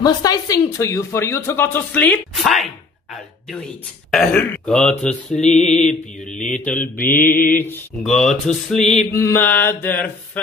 Must I sing to you for you to go to sleep? Fine, I'll do it. go to sleep, you little bitch. Go to sleep, motherfuck.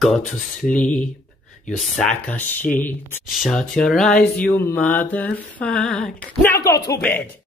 Go to sleep, you sack of shit. Shut your eyes, you motherfuck. Now go to bed.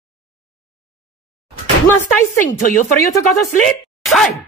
Must I sing to you for you to go to sleep? Fine.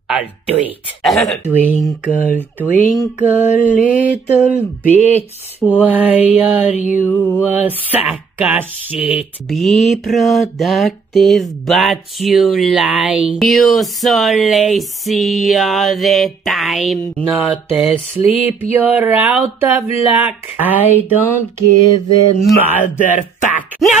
I'll do it. twinkle, twinkle, little bitch. Why are you a sack of shit? Be productive, but you lie. You so lazy all the time. Not asleep, you're out of luck. I don't give a motherfuck. Now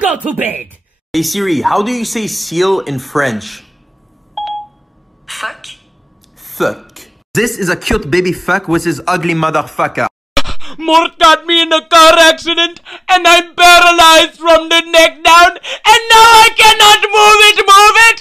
go to bed. Hey Siri, how do you say seal in French? Fuck. Fuck. This is a cute baby fuck with his ugly motherfucker. Mort got me in a car accident and I'm paralyzed from the neck down and now I cannot move it, move it!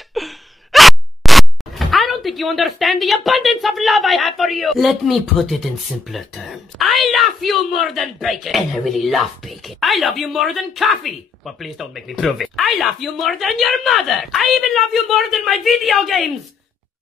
I don't think you understand the abundance of love I have for you. Let me put it in simpler terms. I love you more than bacon. And I really love bacon. I love you more than coffee. But please don't make me prove it. I love you more than your mother. I even love you more than my video games.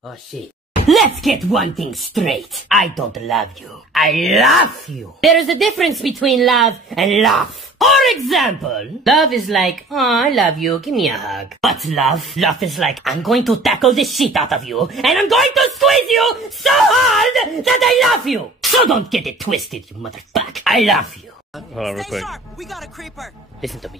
Oh shit. Let's get one thing straight. I don't love you. I love you. There is a difference between love and love. For example, love is like, oh, I love you, give me a hug. But love, love is like, I'm going to tackle the shit out of you, and I'm going to squeeze you so hard that I love you. So don't get it twisted, you motherfucker. I love you. Hold on real quick. We got a creeper. Listen to me,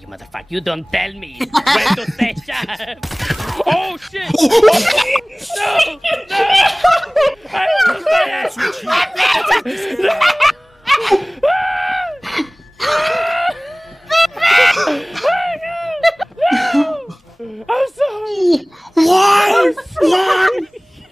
you motherfucker. You don't tell me when to stay sharp. Oh, oh, oh shit! no! No! I I'm sorry. Why? Why?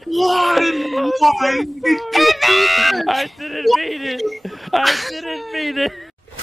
Why? Why? I didn't mean it. I didn't mean it.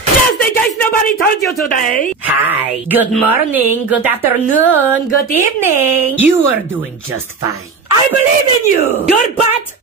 Just in case nobody told you today. Hi. Good morning, good afternoon, good evening. You are doing just fine. I believe in you. Your butt.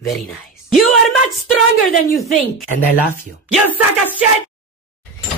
Very nice. You are much stronger than you think. And I love you. You suck of shit.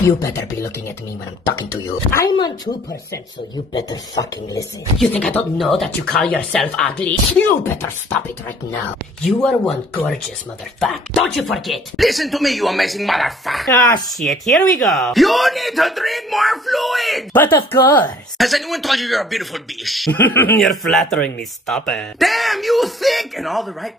You better be looking at me when I'm talking to you. I'm on 2%, so you better fucking listen. You think I don't know that you call yourself ugly? You better stop it right now. You are one gorgeous motherfucker. Don't you forget. Listen to me, you amazing motherfucker. Ah, shit, here we go. You need to drink more fluid. But of course. Has anyone told you you're a beautiful bitch? You're flattering me, stop it. Damn, you think in all the right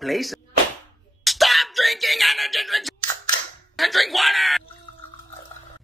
places. Stop drinking energy drinks and drink water.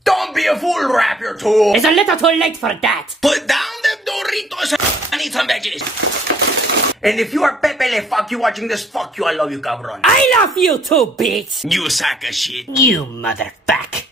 Don't be a fool, rap your tool. It's a little too late for that. Put down the Doritos and eat some veggies. And if you are Pepe Le fuck you watching this, fuck you, I love you, cabron. I love you too, bitch. You sack of shit. You motherfucker.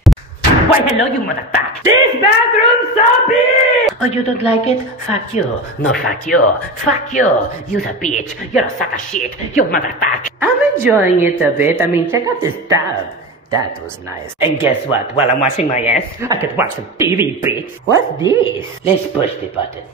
Why, hello, you motherfucker. This bathroom's so big. Oh, you don't like it? Fuck you. No, fuck you. Fuck you. You're a bitch. You're a sack of shit. You motherfucker. I'm enjoying it a bit. I mean, check out this tub. That was nice. And guess what? While I'm washing my ass, I could watch some TV, bitch. What's this? Let's push the button.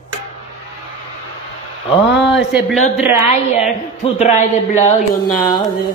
Oh, it's a blow dryer to dry the blow, you know.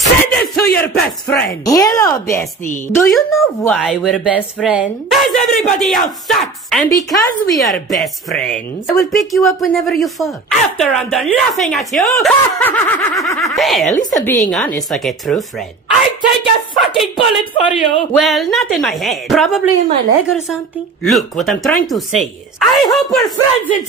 Send this to your best friend. Hello, bestie. Do you know why we're best friends? Because everybody else sucks. And because we are best friends, I will pick you up whenever you fall. After I'm done laughing at you. hey, at least I'm being honest like a true friend. I take a fucking bullet for you. Well, not in my head. Probably in my leg or something. Look, what I'm trying to say is, I hope we're friends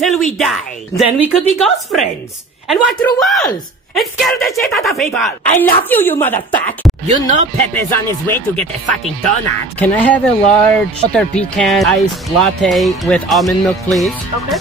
until we die. Then we could be ghost friends and walk through walls and scare the shit out of people. I love you, you motherfucker. You know Pepe's on his way to get a fucking donut. Can I have a large butter pecan iced latte with almond milk, please? Okay.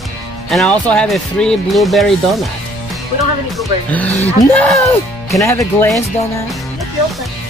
And I also have a free blueberry donut. We don't have any blueberries. No! Can I have a glazed donut?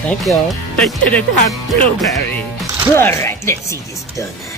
Thank you. They didn't have blueberry. Alright, let's see this donut.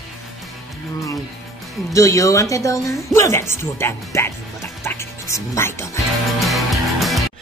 Hmm, Do you want a donut? Well, that's too damn bad, you motherfucker. It's my donut.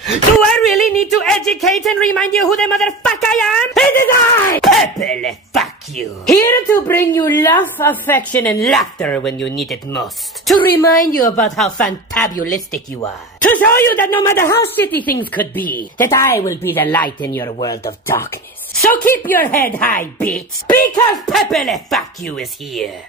Do I really need to educate and remind you who the motherfucker I am? It is I, Pepe Le Fuck You. Here to bring you love, affection, and laughter when you need it most. To remind you about how fantabulistic you are. To show you that no matter how shitty things could be, that I will be the light in your world of darkness. So keep your head high, bitch, because Pepe Le Fuck You is here.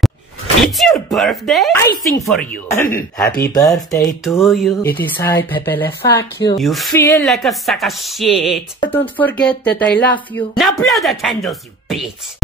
It's your birthday? I sing for you. Happy birthday to you. It is I, Pepe Le Fuck You. You feel like a sack of shit. But don't forget that I love you. Now blow the candles, you bitch.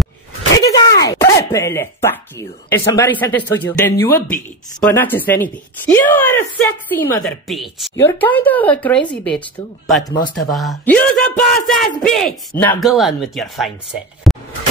It is I, Pepe Le Fuck You. If somebody sent this to you, then you a bitch. But not just any bitch. You are a sexy mother bitch. You're kind of a crazy bitch, too. But most of all, you're a boss ass bitch! Now go on with your fine self.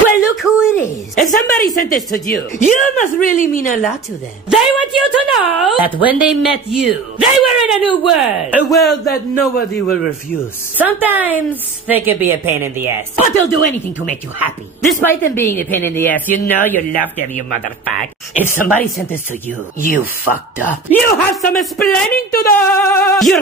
Well, look who it is. If somebody sent this to you, you must really mean a lot to them. They want you to know that when they met you, they were in a new world. A world that nobody will refuse. Sometimes they could be a pain in the ass, but they'll do anything to make you happy. Despite them being a pain in the ass, you know you love them, you motherfucker. If somebody sent this to you, you fucked up. You have some explaining to do. Your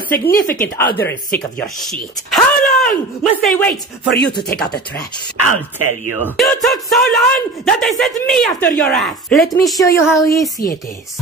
significant other is sick of your shit. How long must they wait for you to take out the trash? I'll tell you. You took so long that they sent me after your ass. Let me show you how easy it is.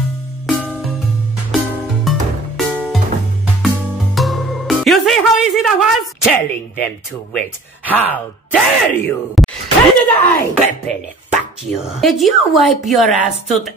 You see how easy that was? Telling them to wait. How dare you? And did I? Pepe, le fuck you. Did you wipe your ass to the...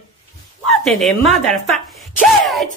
What in the motherfuck... Kid!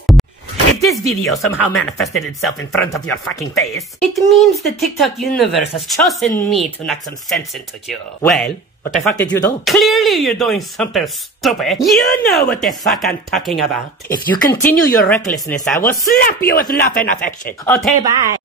If this video somehow manifested itself in front of your fucking face, it means the TikTok universe has chosen me to knock some sense into you. Well, what the fuck did you do? Clearly you're doing something stupid. You know what the fuck I'm talking about. If you continue your recklessness, I will slap you with love and affection. Okay, bye.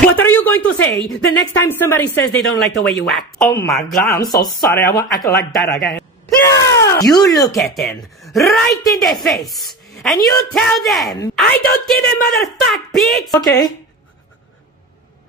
What are you going to say the next time somebody says they don't like the way you act? Oh my god, I'm so sorry. I won't act like that again. No! You look at them right in the face and you tell them, I don't give a motherfuck, bitch! Okay.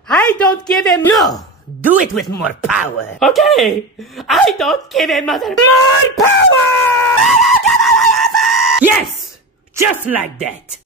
I don't give him. No! Do it with more power. Okay. I don't give a mother. More power! Yes! Just like that.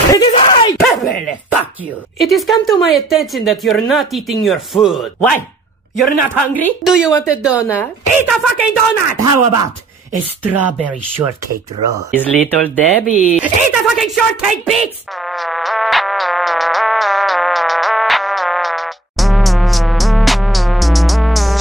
It is I, Pepe, fuck you. It has come to my attention that you're not eating your food. Why? You're not hungry? Do you want a donut? Eat a fucking donut! How about a strawberry shortcake roll? Is little Debbie. Eat a fucking shortcake, bitch!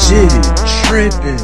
Jitty, tripping.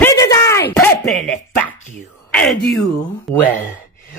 It is I, Pepe Le fuck you. And you? Well,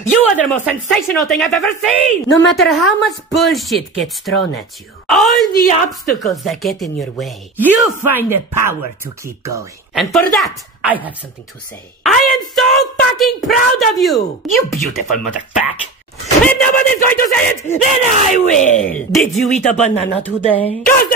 you are the most sensational thing I've ever seen! No matter how much bullshit gets thrown at you, all the obstacles that get in your way, you find the power to keep going. And for that, I have something to say. I am so fucking proud of you! You beautiful motherfucker! If nobody's going to say it, then I will! Did you eat a banana today? Cause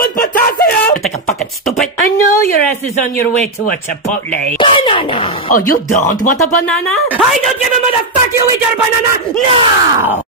with potassium! You're like a fucking stupid. I know your ass is on your way to a Chipotle. Banana! Oh, you don't want a banana? I don't give a motherfucker you eat your banana! No!